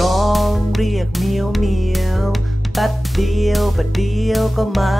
ร้องเรียกเมียวเมียวแป๊บเดียวประเดียวก็มา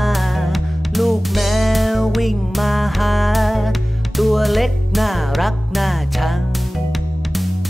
ลูกแมววิ่งมาหา ตัวเล็กน่ารักน่าชัง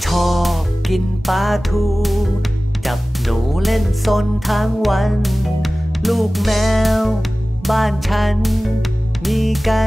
ชอบกินปลาทู จับหนูเล่นซนทั้งวัน ลูกแมว บ้านฉัน มีกั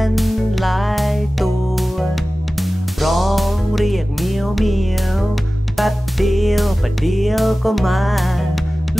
ประเดียวก็มา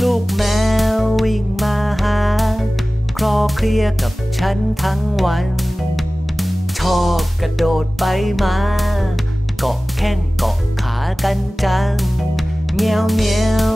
ลูกแมววิ่งมาหา คลอเคลียกับฉันทั้งวัน ชอบกระโดดไปมา เกาะแข้งเกาะขากันจังเงี้ยวเงี้ยว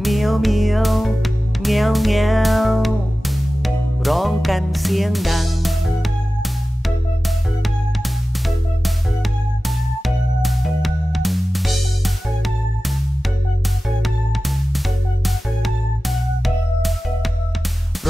เมียวเมียวเงี้ยวเงี้ยวร้องกันเสียงดัง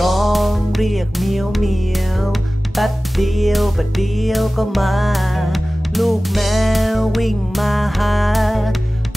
ร้องเรียกเมียวเมียวแป๊บเดียวแประเดียวก็มา ลูกแมววิ่งมาหา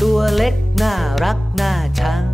ตัวเล็กน่ารักน่าชัง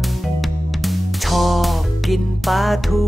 ชอบกินปลาทู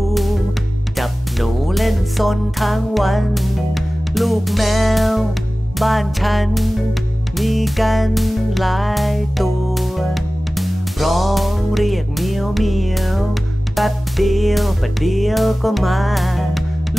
จับหนูเล่นซนทั้งวัน ลูกแมว บ้านฉัน มีกันหลายตัว ร้องเรียกเมียวเมียว แป๊บเดียวประเดียวก็มา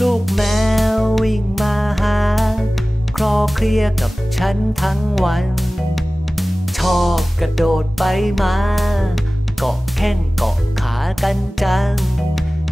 ลูกแมววิ่งมาหา คลอเคลียกับฉันทั้งวัน ชอบกระโดดไปมา เกาะแข้งเกาะขากันจัง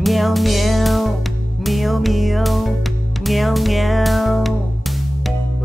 เงี้ยวเงี้ยวเมียวเมียวเงี้ยวเงี้ยว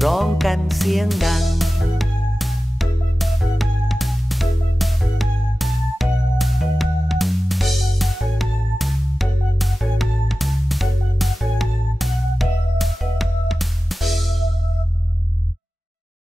ร้องกันเสียงดัง